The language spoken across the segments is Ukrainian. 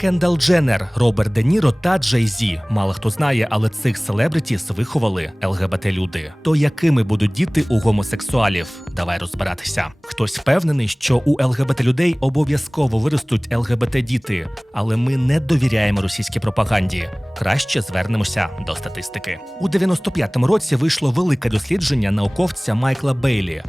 Кендал Дженнер, Роберт Де Ніро та Джей Зі. Мало хто знає, але цих селебритіс виховали ЛГБТ люди. То якими будуть діти у гомосексуалів? Давай розбиратися. Хтось впевнений, що у ЛГБТ людей обов'язково виростуть ЛГБТ діти, але ми не довіряємо російській пропаганді. Краще звернемося до статистики. У 95-му році вийшло велике дослідження науковця Майкла Бейлі.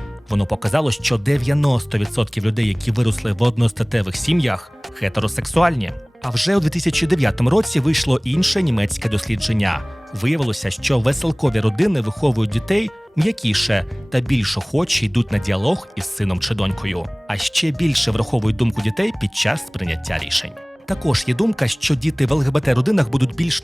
Воно показало, що 90% людей, які виросли в одностатевих сім'ях, гетеросексуальні. А вже у 2009 році вийшло інше німецьке дослідження. Виявилося, що веселкові родини виховують дітей м'якіше та більш охоче йдуть на діалог із сином чи донькою, а ще більше враховують думку дітей під час прийняття рішень. Також є думка, що діти в ЛГБТ родинах будуть більш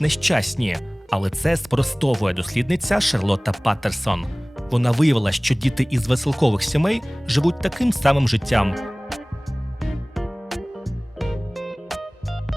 нещасні, але це спростовує дослідниця Шарлотта Паттерсон. Вона виявила, що діти із веселкових сімей живуть таким самим життям